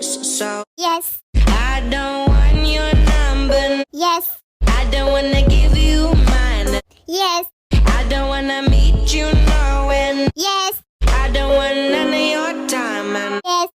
So Yes. I don't want your number. Yes. I don't wanna give you mine. Yes. I don't wanna meet you nowhere. Yes. I don't want none of your time. And Yes.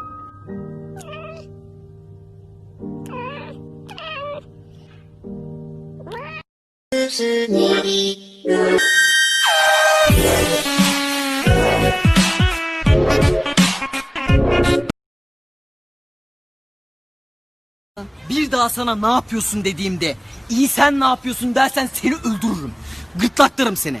Bir daha sana ne yapıyorsun dediğimde iyi sen ne yapıyorsun dersen seni öldürürüm. Gırtlaklarım seni.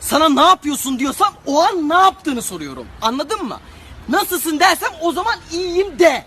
Sana ne yapıyorsun diyorsam o an ne yaptığını soruyorum. Anladın mı? Nasılsın dersem o zaman iyiyim de.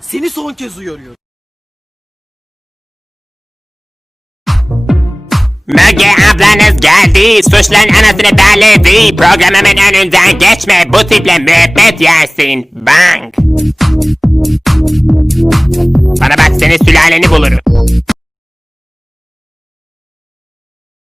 Seni son kez uyarıyorum. Müge ablanız geldi. Suçların anasını belledi. Programımın önünden geçme. Bu tiple müebbet yersin. Bang. Bana bak seni sülaleni bulurum.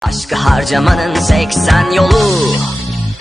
Aşkı harcamanın 80 yolu.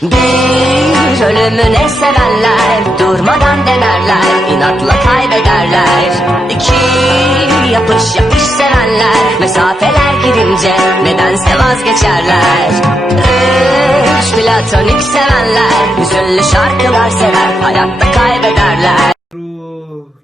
Bir ölümüne sevenler Durmadan denerler. İnatla kaybederler. İki yapış yapış sevenler. Mesafeler girince Nedense vazgeçerler. Üç platonik sevenler. Hüzünlü şarkılar sever Hayatta kaybederler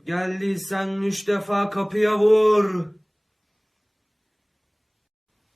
geldiysen üç defa kapıya vur.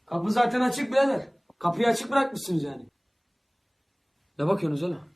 Kapı zaten açık birader. Kapıyı açık bırakmışsınız yani. Ne bakıyorsunuz oğlum?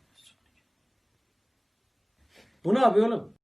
Bu ne yapıyor oğlum?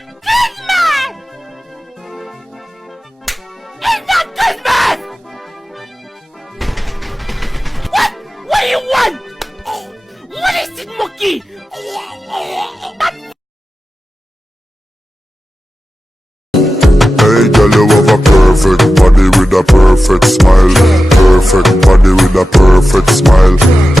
Perfect body with a perfect smile. Perfect body with a perfect smile.